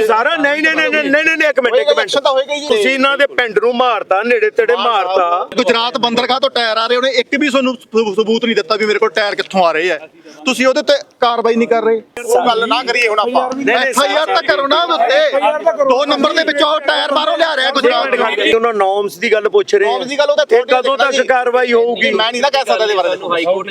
ਨਹੀਂ ਸਾਰਾ ਨਹੀਂ ਨਹੀਂ ਨਹੀਂ ਨਹੀਂ ਨਹੀਂ ਨਹੀਂ, ਇੱਕ ਮਿੰਟ ਇੱਕ ਮਿੰਟ। ਤਾਂ ਜੀ। ਤੁਸੀਂ ਇਹਨਾਂ ਦੇ ਪਿੰਡ ਨੂੰ ਮਾਰਤਾ ਨੇੜੇ ਤੇੜੇ ਮਾਰਤਾ। ਗੁਜਰਾਤ ਬੰਦਰਗਾਹ ਤੋਂ ਟਾਇਰ ਆ ਰਹੇ ਉਹਨੇ ਇੱਕ ਵੀ ਤੁਹਾਨੂੰ ਸਬੂ- ਸਬੂਤ ਨਹੀਂ ਦਿੱਤਾ ਵੀ ਮੇਰੇ ਕੋਲ ਟਾਇਰ ਕਿੱਥੋਂ ਆ ਰਹੇ ਆ। ਤੁਸੀਂ ਉਹਦੇ ਤੇ ਕਾਰਵਾਈ ਨਹੀਂ ਕਰ ਰਹੇ। ਉਹ ਗੱਲ ਨਾ ਕਰੀਏ ਹੁਣ ਆਪਾਂ। ਨਹੀਂ, ਐਫ ਆਈ ਆਰ ਤਾਂ ਕਰੋ ਨਾ ਉਹਦੇ ਉੱਤੇ। ਦੋ ਨੰਬਰ ਦੇ ਵਿੱਚੋਂ ਉਹ ਟਾਇਰ ਬਾਹਰੋਂ ਲਿਆ ਰਿਹਾ ਗੁਜਰਾਤ ਦਾ ਉਹਨਾਂ ਨੌਮਸ ਦੀ ਗੱਲ ਪੁੱਛ ਰਹੇ ਨੌਮਸ ਦੀ ਗੱਲ ਉਹ ਤਾਂ ਇਹ ਕਦੋਂ ਤੱਕ ਕਾਰਵਾਈ ਹੋਊਗੀ? ਮੈਂ ਨਹੀਂ ਨਾ ਕਹਿ ਸਕਦਾ ਇਹਦੇ ਬਾਰੇ ਹਾਈ ਕੋਰਟ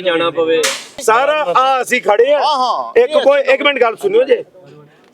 ਜਾਣਾ ਪਵੇ। ਸਾਰਾ ਆ ਅਸੀਂ ਖੜੇ ਆ। ਹਾਂ, ਹਾਂ। ਇੱਕ ਕੋਈ ਇੱਕ ਮਿੰਟ ਗੱਲ ਸੁਣਿਓ ਜੇ।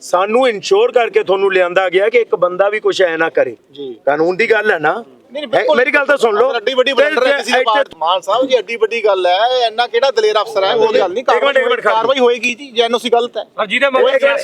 ਸਾਨੂੰ ਇਨਸ਼ੋਰ ਕਰਕੇ ਤੁਹਾਨੂੰ ਲਿਆਂਦਾ ਗਿਆ ਕਿ ਇੱਕ ਬੰਦਾ ਵੀ ਕੁਝ ਐ ਨਾ ਕਰੇ। ਜੀ। ਕਾਨੂੰਨ ਦੀ ਗੱਲ ਹੈ ਨਾ। ਮੇਰੀ ਗੱਲ ਤਾਂ ਸੁਣ ਲਓ। ਐਡੀ ਵੱਡੀ ਬਲੰਡਰ ਹੈ ਕਿਸੇ ਦੀ ਬਾਤ ਮਾਨ ਸਾਹਿਬ ਜੀ ਐਡੀ ਵੱਡੀ ਗੱਲ ਹੈ ਇੰਨਾ ਕਿਹੜਾ ਦਲੇਰ ਅਫਸਰ ਹੈ ਉਹ ਗੱਲ ਨਹੀਂ। ਕਾਰਵਾਈ ਹੋਏਗੀ। ਜੀ ਜੇ ਐਨਓਸੀ ਗਲਤ ਹੈ। ਪਰ ਜਿਹਦੇ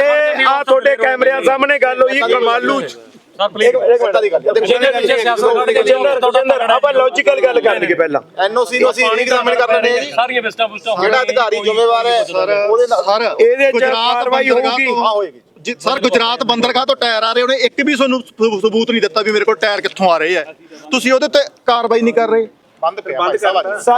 ਇਹ ਆ ਤੁਹਾਡੇ ਕੈਮਰਿਆਂ ਸਾਹਮਣੇ ਗੱਲ ਹੋਈ ਕਮਾਲੂ ਚ ਇੱਕ ਇੱਕ ਸੱਤਾ ਦੀ ਗੱਲ ਹੈ। ਦੇਖੋ, ਜਿਹਦੇ ਪਿੱਛੇ ਸਿਆਸਤ ਕਰਦੇ ਨੇ, ਜਿੰਦਰ ਆਪਾਂ ਲੌਜੀਕਲ ਗੱਲ ਕਰਨਗੇ ਪਹਿਲਾਂ ਐਨਓਸੀ ਨੂੰ ਅਸੀਂ ਰੀਐਗਜ਼ਾਮਿਨ ਕਰ ਲੈਂਦੇ ਹਾਂ ਜੀ। ਸਾਰੀਆਂ ਵਿਸਟਾਂ ਬੁਸਟਾਂ ਜਿਹੜਾ ਅਧਿਕਾਰੀ ਜ਼ਿੰਮੇਵਾਰ ਹੈ? ਉਹਦੇ ਨਾਲ ਸਰ ਇਹਦੇ ਚ ਗੁਜਰਾਤ ਕਾਰਵਾਈ ਬੰਦਰਗਾਹ ਹੋਊਗੀ। ਤੋਂ- ਹਾਂ ਹੋਏਗੀ। ਜੀ ਸਰ ਗੁਜਰਾਤ ਬੰਦਰਗਾਹ ਤੋਂ ਟਾਇਰ ਆ ਰਹੇ ਉਹਨੇ ਇੱਕ ਵੀ ਤੁਹਾਨੂੰ ਸਬੂ- ਸਬੂਤ ਨਹੀਂ ਦਿੱਤਾ ਵੀ ਮੇਰੇ ਕੋਲ ਟਾਇਰ ਕਿੱਥੋਂ ਆ ਰਹੇ ਆ ਤੁਸੀਂ ਉਹਦੇ ਤੇ ਕਾਰਵਾਈ ਨਹੀਂ ਕਰ ਰਹੇ। ਬੰਦ ਪਿਆ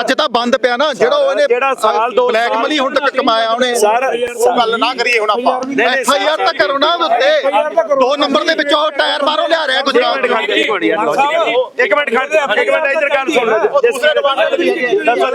ਅੱਜ। ਤਾਂ ਬੰਦ ਪਿਆ ਨਾ ਜਿਹੜਾ ਉਹਨੇ ਜਿਹੜਾ ਸਾਲ ਦੋ ਬਲੈਕ ਮਨੀ ਹੁਣ ਤੱਕ ਕਮਾਇਆ ਉਹਨੇ। ਸਰ ਉਹ ਗੱਲ ਨਾ ਕਰੀਏ ਹੁਣ ਆਪਾਂ। ਐਫ ਆਈ ਆਰ ਤਾਂ ਕਰੋ ਨਾ ਉੱਤੇ। ਦੋ ਨੰਬਰ ਦੇ ਵਿੱਚੋਂ ਉਹ ਟਾਇਰ ਬਾਹਰੋਂ ਲਿਆ ਰਿਹਾ ਗੁਜਰਾਤ ਦਾ ਇੱਕ ਮਿੰਟ ਖੜ ਜਾ ਇੱਕ ਮਿੰਟ ਇੱਧਰ ਗੱਲ ਸੁਣ। ਦੱਸੋ।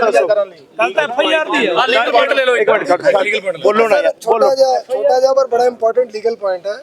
ਦੱਸੋ ਕੱਲ ਤਾਂ ਐਫ ਆਈ ਆਰ ਦੀ ਹੈ। ਲੀਗਲ ਪੁਆਇੰਟ ਲੈ ਲਓ ਇੱਕ ਮਿੰਟ ਖੜ ਬੋਲੋ ਨਾ ਯਾਰ ਬੋਲੋ। ਛੋਟਾ ਜਿਹਾ ਛੋਟਾ ਜਿਹਾ ਪਰ ਬੜਾ ਇੰਪੋਰਟੈਂਟ ਲੀਗਲ ਪੁਆਇੰਟ ਹੈ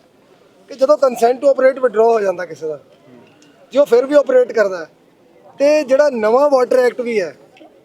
ਕਿ ਜਦੋਂ ਕੰਸੈਂਟ ਟੂ ਆਪਰੇਟ ਵਿਡਰਾ ਹੋ ਜਾਂਦਾ ਕਿਸੇ ਦਾ ਜੇ ਉਹ ਫਿਰ ਵੀ ਆਪਰੇਟ ਕਰਦਾ ਹੈ, ਤੇ ਜਿਹੜਾ ਨਵਾਂ ਵਾਟਰ ਐਕਟ ਵੀ ਹੈ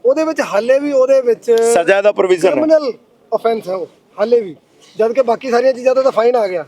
ਉਹਦੇ ਵਿੱਚ ਹਾਲੇ ਵੀ ਉਹਦੇ ਵਿੱਚ ਸਜ਼ਾ ਦਾ ਪ੍ਰੋਵੀਜ਼ਨ ਹੈ। ਕ੍ਰਿਮੀਨਲ ਆਫੈਂਸ ਹੈ ਉਹ ਹਾਲੇ ਵੀ। ਜਦ ਕਿ ਬਾਕੀ ਸਾਰੀਆਂ ਚੀਜ਼ਾਂ ਤੋਂ ਤਾਂ ਫਾਈਨ ਆ ਗਿਆ।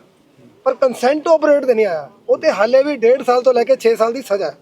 ਪਰ ਕੰਸੈਂਟ ਟੂ ਆਪਰੇਟ ਤੇ ਨਹੀਂ ਆਇਆ। ਉਹ ਤੇ ਹਾਲੇ ਵੀ 1.5 ਸਾਲ ਤੋਂ ਲੈ ਕੇ 6 ਸਾਲ ਦੀ ਸਜ਼ਾ ਹੈ।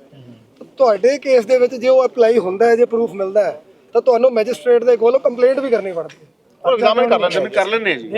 ਤੁਹਾਡੇ ਕੇਸ ਦੇ ਵਿੱਚ ਜੇ ਉਹ ਅਪਲਾਈ ਹੁੰਦਾ ਹੈ ਜੇ ਪ੍ਰੂਫ ਮਿਲਦਾ ਹੈ ਤਾਂ ਤੁਹਾਨੂੰ ਮੈਜਿਸਟ੍ਰੇਟ ਦੇ ਕੋਲੋਂ ਕੰਪਲੇਂਟ ਵੀ ਕਰਨੀ ਪੜਦੀ ਹੈ। ਉਹ ਐਗਜ਼ਾਮਿਨ ਕਰ ਲੈਂਦੇ ਕਰ ਲੈਂਦੇ ਜੀ।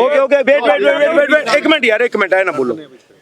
Okay okay wait wait wait wait wait ਇੱਕ ਮਿੰਟ ਯਾਰ ਇੱਕ ਮਿੰਟ ਐ ਨਾ ਬੋਲੋ।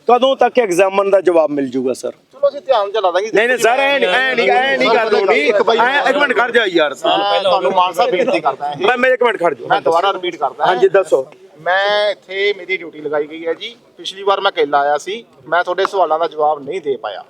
ਕਦੋਂ ਤੱਕ ਐਗਜ਼ਾਮਨ ਦਾ ਜਵਾਬ ਮਿਲ ਜੂਗਾ ਸਰ ਚਲੋ ਅਸੀਂ ਧਿਆਨ ਚ ਲਾ ਦਾਂਗੇ ਨਹੀਂ ਨਹੀਂ ਸਰ ਐ ਨਹੀਂ ਐ ਨਹੀਂ ਐ ਨਹੀਂ ਗੱਲ ਹੋਣੀ। ਐਂ- ਇੱਕ ਮਿੰਟ ਖੜ ਜਾ ਯਾਰ। ਤੁਹਾਨੂੰ ਮਾਨ ਸਾਹਿਬ ਬੇਨਤੀ ਕਰਦਾ ਮੈਂ ਮੈਂ ਇੱਕ ਮਿੰਟ ਖੜ ਜਾ ਮੈਂ ਦੁਬਾਰਾ ਰਿਪੀਟ ਕਰਦਾ ਹਾਂਜੀ ਦੱਸੋ। ਮੈਂ ਇੱਥੇ ਮੇਰੀ ਡਿਊਟੀ ਲਗਾਈ ਗਈ ਹੈ ਜੀ। ਪਿਛਲੀ ਵਾਰ ਮੈਂ ਕੇਲਾ ਆਇਆ ਸੀ। ਮੈਂ ਤੁਹਾਡੇ ਸਵਾਲਾਂ ਦਾ ਜਵਾਬ ਨਹੀਂ ਦੇ ਪਾਇਆ।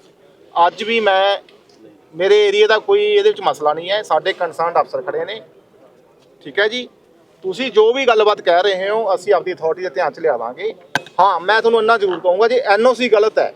ਅੱਜ ਵੀ ਮੈਂ ਮੇਰੇ ਏਰੀਆ ਦਾ ਕੋਈ ਇਹਦੇ ਵਿੱਚ ਮਸਲਾ ਨਹੀਂ ਹੈ। ਸਾਡੇ ਕੰਸਰਨਡ ਅਫਸਰ ਖੜੇ ਨੇ। ਠੀਕ ਹੈ ਜੀ? ਤੁਸੀਂ ਜੋ ਵੀ ਗੱਲਬਾਤ ਕਹਿ ਰਹੇ ਹੋ ਅਸੀਂ ਆਪਦੀ ਅਥਾਰਟੀ ਦੇ ਧਿਆਨ ਚ ਲਿਆਵਾਂਗੇ ਹਾਂ ਮੈਂ ਤੁਹਾਨੂੰ ਇੰਨਾ ਜ਼ਰੂਰ ਕਹੂੰਗਾ ਜੇ ਐਨਓਸੀ ਗਲਤ ਹੈ।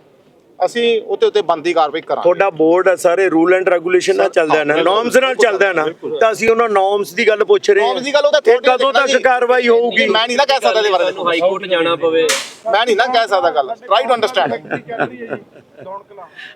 ਅਸੀਂ ਉੱਤੇ ਉੱਤੇ ਬੰਦੀ ਕਾਰਵਾਈ ਕਰਾਂਗੇ। ਤੁਹਾਡਾ ਬੋਰਡ ਹੈ ਸਾਰੇ ਰੂਲ ਐਂਡ ਰੈਗੂਲੇਸ਼ਨ ਨਾਲ ਚੱਲਦਾ ਹੈ ਨਾ? ਨੋਰਮਸ ਨਾਲ ਚੱਲਦਾ ਹੈ ਨਾ? ਤਾਂ ਅਸੀਂ ਉਹਨਾਂ ਨੋਰਮਸ ਦੀ ਗੱਲ ਪੁੱਛ ਰਹੇ ਹਾਂ। Norms ਦੀ ਗੱਲ ਉਹ ਤਾਂ ਇਹ authority ਕਦੋਂ ਦੇਖਣਾ ਤੱਕ ਜੀ। ਕਾਰਵਾਈ ਹੋਊਗੀ? ਮੈਂ ਨਹੀਂ ਨਾ ਕਹਿ ਸਕਦਾ ਇਹਦੇ ਬਾਰੇ। ਹਾਈ ਕੋਰਟ ਜਾਣਾ ਪਵੇ। ਮੈਂ ਨਹੀਂ ਨਾ ਕਹਿ ਸਕਦਾ ਗੱਲ। ਟਰਾਈ ਟੂ ਅੰਡਰਸਟੈਂਡ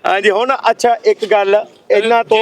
ਹਾਂਜੀ ਹੁਣ ਅੱਛਾ ਇੱਕ ਗੱਲ ਇਹਨਾਂ ਤੋਂ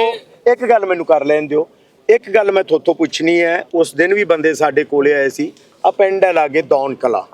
ਇੱਕ ਗੱਲ ਮੈਨੂੰ ਕਰ ਲੈਣ ਦਿਓ। ਇੱਕ ਗੱਲ ਮੈਂ ਤੁਹਾਤੋਂ ਪੁੱਛਣੀ ਹੈ। ਉਸ ਦਿਨ ਵੀ ਬੰਦੇ ਸਾਡੇ ਕੋਲੇ ਆਏ ਸੀ। ਆ ਪਿੰਡ ਹੈ ਲਾਗੇ ਦੌਨ ਕਲਾ।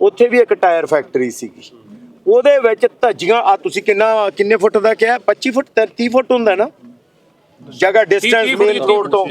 ਉੱਥੇ ਵੀ ਇੱਕ ਟਾਇਰ ਫੈਕਟਰੀ ਸੀਗੀ। ਉਹਦੇ ਵਿੱਚ ਧੱਜੀਆਂ ਆ ਤੁਸੀਂ ਕਿੰਨਾ ਕਿੰਨੇ ਫੁੱਟ ਦਾ ਕਿਹਾ? 25 ਫੁੱਟ 30 ਫੁੱਟ ਹੁੰਦਾ ਨਾ? ਜਗ੍ਹਾ ਡਿਸਟੈਂਸ ਮੇਨ ਰੋਡ ਤੋਂ।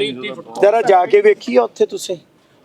ਜਰਾ ਜਾ ਕੇ ਵੇਖੀ ਆ ਉੱਥੇ ਤੁਸੀਂ।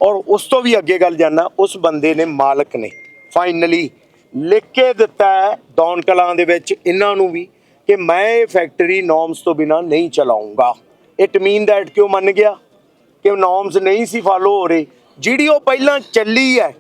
ਔਰ ਉਸ ਤੋਂ ਵੀ ਅੱਗੇ ਗੱਲ ਜਾਣਾ ਉਸ ਬੰਦੇ ਨੇ ਮਾਲਕ ਨੇ ਫਾਈਨਲੀ ਲਿਖ ਕੇ ਦਿੱਤਾ ਦੌਨ ਕਲਾਂ ਦੇ ਵਿੱਚ ਇਹਨਾਂ ਨੂੰ ਵੀ ਕਿ ਮੈਂ ਇਹ ਫੈਕਟਰੀ ਨੋਰਮਸ ਤੋਂ ਬਿਨਾ ਨਹੀਂ ਚਲਾਉਂਗਾ। ਇਟ ਮੀਨ ਦੈਟ ਕਿ ਉਹ ਮੰਨ ਗਿਆ? ਕਿ ਨੋਰਮਸ ਨਹੀਂ ਸੀ ਫਾਲੋ ਹੋ ਰਹੇ। ਜਿਹੜੀ ਉਹ ਪਹਿਲਾਂ ਚੱਲੀ ਹੈ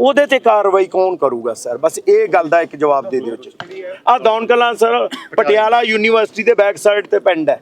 ਉਹਦੇ ਤੇ ਕਾਰਵਾਈ ਕੌਣ ਕਰੂਗਾ ਸਰ ਬਸ ਇਹ ਗੱਲ ਦਾ ਇੱਕ ਜਵਾਬ ਦੇ ਦਿਓ ਜੀ ਆ ਦੌਨ ਕਲਾਂ ਸਰ ਪਟਿਆਲਾ ਯੂਨੀਵਰਸਿਟੀ ਦੇ ਬੈਕ ਸਾਈਡ ਤੇ ਪਿੰਡ ਹੈ।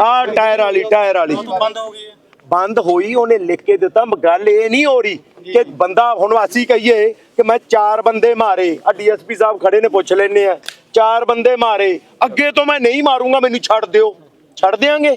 ਆ ਟਾਇਰ ਵਾਲੀ ਟਾਇਰ ਵਾਲੀ। ਬੰਦ ਹੋ ਗਈ ਹੈ ਬੰਦ ਹੋਈ, ਉਹਨੇ ਲਿਖ ਕੇ ਦਿੱਤਾ ਗੱਲ ਇਹ ਨਹੀਂ ਹੋ ਰਹੀ ਕਿ ਬੰਦਾ ਹੁਣ ਅਸੀਂ ਕਹੀਏ ਕਿ ਮੈਂ ਚਾਰ ਬੰਦੇ ਮਾਰੇ। ਆ ਡੀਐਸਪੀ ਸਾਹਿਬ ਖੜੇ ਨੇ, ਪੁੱਛ ਲੈਨੇ ਆ। ਚਾਰ ਬੰਦੇ ਮਾਰੇ, ਅੱਗੇ ਤੋਂ ਮੈਂ ਨਹੀਂ ਮਾਰੂੰਗਾ, ਮੈਨੂੰ ਛੱਡ ਦਿਓ। ਛੱਡ ਦਿਆਂਗੇ?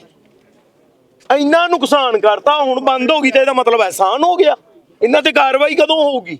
ਇੰਨਾ ਨੁਕਸਾਨ ਕਰਤਾ ਹੁਣ ਬੰਦ ਹੋ ਗਈ ਤੇ ਇਹਦਾ ਮਤਲਬ ਐਹਸਾਨ ਹੋ ਗਿਆ। ਇਹਨਾਂ ਤੇ ਕਾਰਵਾਈ ਕਦੋਂ ਹੋਊਗੀ?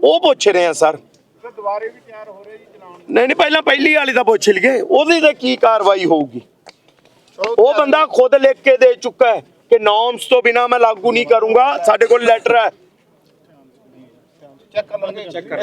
ਉਹ ਪੁੱਛ ਰਹੇ ਆ ਸਰ। ਦੁਬਾਰੇ ਵੀ ਤਿਆਰ ਹੋ ਰਹੇ ਜੀ ਚਲਾਉਣ ਨਹੀਂ ਨਹੀਂ ਪਹਿਲਾਂ ਪਹਿਲੀ ਵਾਲੀ ਦਾ ਪੁੱਛ ਲਈਏ। ਉਹਦੀ ਤੇ ਕੀ ਕਾਰਵਾਈ ਹੋਊਗੀ? ਉਹ ਬੰਦਾ ਖੁਦ ਲਿਖ ਕੇ ਦੇ ਚੁੱਕਾ ਹੈ ਕਿ ਨੋਰਮਸ ਤੋਂ ਬਿਨਾ ਮੈਂ ਲਾਗੂ ਨਹੀਂ ਕਰੂੰਗਾ। ਸਾਡੇ ਕੋਲ ਲੈਟਰ ਹੈ।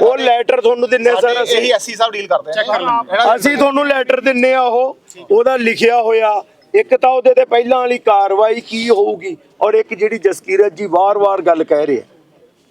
ਉਹ ਲੈਟਰ ਤੁਹਾਨੂੰ ਦਿੰਨੇ ਸਰ ਇਹੀ ਅਸੀਂ ਐਸਸੀ ਸਾਹਿਬ ਡੀਲ ਕਰਦੇ ਲਾਂਗੇ। ਅਸੀਂ ਤੁਹਾਨੂੰ ਲੈਟਰ ਦਿੰਨੇ ਆ ਉਹ। ਉਹਦਾ ਲਿਖਿਆ ਹੋਇਆ। ਇੱਕ ਤਾਂ ਉਹਦੇ ਤੇ ਪਹਿਲਾਂ ਵਾਲੀ ਕਾਰਵਾਈ ਕੀ ਹੋਊਗੀ ਔਰ ਇੱਕ ਜਿਹੜੀ ਜਸਕੀਰਤ ਜੀ ਵਾਰ-ਵਾਰ ਗੱਲ ਕਹਿ ਰਹੇ ਆ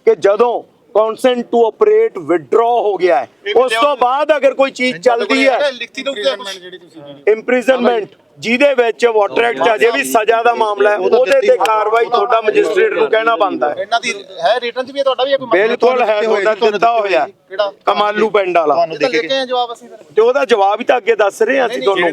ਕਿ ਜਦੋਂ ਕਨਸੈਂਟ ਟੂ ਆਪਰੇਟ ਵਿਡਰਾ ਹੋ ਗਿਆ ਹੈ। ਉਸ ਤੋਂ ਬਾਅਦ ਅਗਰ ਕੋਈ ਚੀਜ਼ ਚੱਲਦੀ ਹੈ ਲਿਖਤੀ ਤੋਂ ਜਿਹੜੀ ਤੁਸੀਂ ਇੰਪ੍ਰਿਜ਼ਨਮੈਂਟ ਜਿਹਦੇ ਵਿੱਚ ਵਾਟਰ ਐਕਟ ਅਜੇ ਵੀ ਸਜ਼ਾ ਦਾ ਮਾਮਲਾ ਹੈ ਉਹਦੇ ਤੇ ਕਾਰਵਾਈ ਤੁਹਾਡਾ ਮੈਜਿਸਟ੍ਰੇਟ ਨੂੰ ਕਹਿਣਾ ਬਣਦਾ ਹੈ। ਇਹਨਾਂ ਦੀ ਹੈ ਰਿਟਰਨ ਚ ਵੀ ਹੈ ਤੁਹਾਡਾ ਵੀ ਹੈ ਕੋਈ? ਬਿਲਕੁਲ ਹੈ ਤੁਹਾਡਾ ਦਿੱਤਾ ਹੋਇਆ ਕਿਹੜਾ? ਕਮਾਲੂ ਪਿੰਡ ਵਾਲਾ। ਇਹ ਤਾਂ ਲੈ ਕੇ ਆਏ ਜਵਾਬ ਅਸੀਂ ਤੇ ਉਹਦਾ ਜਵਾਬ ਹੀ ਤਾਂ ਅੱਗੇ ਦੱਸ ਰਹੇ ਹਾਂ ਅਸੀਂ ਤੁਹਾਨੂੰ।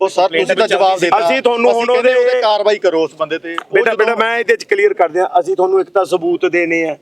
ਉਹ ਸਰ ਤੁਸੀਂ ਤਾਂ ਜਵਾਬ ਦੇ ਦਿੱਤਾ। ਅਸੀਂ ਤੁਹਾਨੂੰ ਹੁਣ ਉਹਦੇ- ਕਾਰਵਾਈ ਕਰੋ ਉਸ ਬੰਦੇ ਤੇ। ਬੇਟਾ ਬੇਟਾ ਮੈਂ ਇਹਦੇ ਚ ਕਲੀਅਰ ਕਰ ਦਿਆਂ ਅਸੀਂ ਤੁਹਾਨੂੰ ਇੱਕ ਤਾਂ ਸਬੂਤ ਦੇਣੇ ਆ।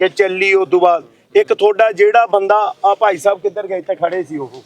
ਕਿ ਚੱਲੀ ਉਸ ਤੋਂ ਬਾਅਦ। ਇੱਕ ਤੁਹਾਡਾ ਜਿਹੜਾ ਬੰਦਾ ਆ ਭਾਈ ਸਾਹਿਬ ਕਿੱਧਰ ਗਏ? ਤੇ ਖੜੇ ਸੀ ਉਹ।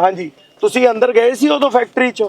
ਹਾਂਜੀ। ਤੁਸੀਂ ਅੰਦਰ ਗਏ ਸੀ ਉਦੋਂ ਫੈਕਟਰੀ 'ਚ?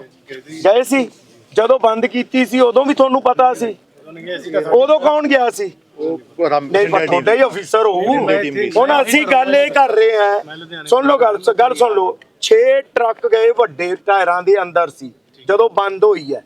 ਗਏ ਸੀ? ਜਦੋਂ ਬੰਦ ਕੀਤੀ ਸੀ ਉਦੋਂ ਵੀ ਤੁਹਾਨੂੰ ਪਤਾ ਸੀ? ਉਦੋਂ ਕੌਣ ਗਿਆ ਸੀ? ਉਹ ਰਾਮ ਨਹੀਂ ਪਰ ਤੁਹਾਡਾ ਹੀ ਅਫੀਸਰ ਹੋਊ। ਹੁਣ ਅਸੀਂ ਗੱਲ ਇਹ ਕਰ ਰਹੇ ਹਾਂ। ਸੁਣ ਲਓ ਗੱਲ ਗੱਲ ਸੁਣ ਲਓ। 6 ਟਰੱਕ ਗਏ ਵੱਡੇ ਟਾਇਰਾਂ ਦੇ ਅੰਦਰ ਸੀ ਜਦੋਂ ਬੰਦ ਹੋਈ ਹੈ।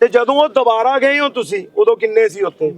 ਤੇ ਜਦੋਂ ਉਹ ਦੁਬਾਰਾ ਗਏ ਹੋ ਤੁਸੀਂ ਉਦੋਂ ਕਿੰਨੇ ਸੀ ਉੱਥੇ?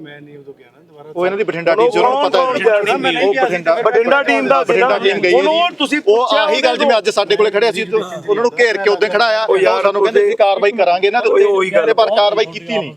ਉਹ ਇਹਨਾਂ ਦੀ ਬਠਿੰਡਾ ਟੀਮ ਉਹਨਾਂ ਨੂੰ ਪਤਾ? ਉਹ ਬਠਿੰਡਾ ਬਠਿੰਡਾ ਟੀਮ ਦਾ। ਬਠਿੰਡਾ ਟੀਮ ਗਈ ਹੁਣ ਉਹ ਜੀ। ਤੁਸੀਂ ਉਹ ਆਹੀ ਗੱਲ ਜਿਵੇਂ ਅੱਜ ਸਾਡੇ ਕੋਲੇ ਖੜਿਆ ਸੀ ਉਹਨਾਂ ਨੂੰ ਘੇਰ ਕੇ ਉਦੋਂ ਖੜਾਇਆ ਉਹ ਸਾਨੂੰ ਕਹਿੰਦੇ ਸੀ ਕਾਰਵਾਈ ਕਰਾਂਗੇ ਨਾ ਤੇ ਪਰ ਕਾਰਵਾਈ ਕੀਤੀ ਨਹੀਂ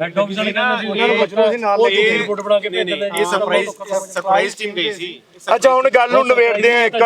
ਹੈਡ ਆਫਿਸ ਵਾਲੇ ਕਹਿੰਦੇ ਸੀ ਉਹਨਾਂ ਨੂੰ ਪੁੱਛਣਾ ਸੀ ਨਾਲ ਰਿਪੋਰਟ ਬਣਾ ਕੇ ਭੇਜ ਦਿੰਦੇ ਇਹ ਸਰਪ੍ਰਾਈਜ਼ ਸਰਪ੍ਰਾਈਜ਼ ਟੀਮ ਗਈ ਸੀ ਅੱਛਾ ਹੁਣ ਗੱਲ ਨੂੰ ਨਿਬੇੜਦੇ ਆ ਇੱਕ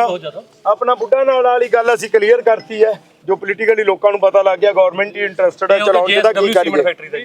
ਆਪਣਾ ਬੁੱਢਾ ਨਾਲ ਵਾਲੀ ਗੱਲ ਅਸੀਂ ਕਲੀਅਰ ਕਰਤੀ ਹੈ ਜੋ ਪੋਲੀਟੀਕਲੀ ਲੋਕਾਂ ਨੂੰ ਪਤਾ ਲੱਗ ਗਿਆ ਗਵਰਨਮੈਂਟ ਹੀ ਇੰਟਰਸਟਡ ਹੈ ਚਲਾਉਣ 'ਚ ਤਾਂ ਕੀ ਕਰੀਏ ਦਾ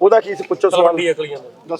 ਉਹਦਾ ਕੀ ਸੀ? ਪੁੱਛੋ ਸਵਾਲ।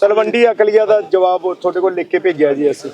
ਤਲਵੰਡੀ ਅਕਲੀਆਂ ਦਾ ਜਵਾਬ ਤੁਹਾਡੇ ਕੋਲ ਲਿਖ ਕੇ ਭੇਜਿਆ ਜੀ ਅਸੀਂ।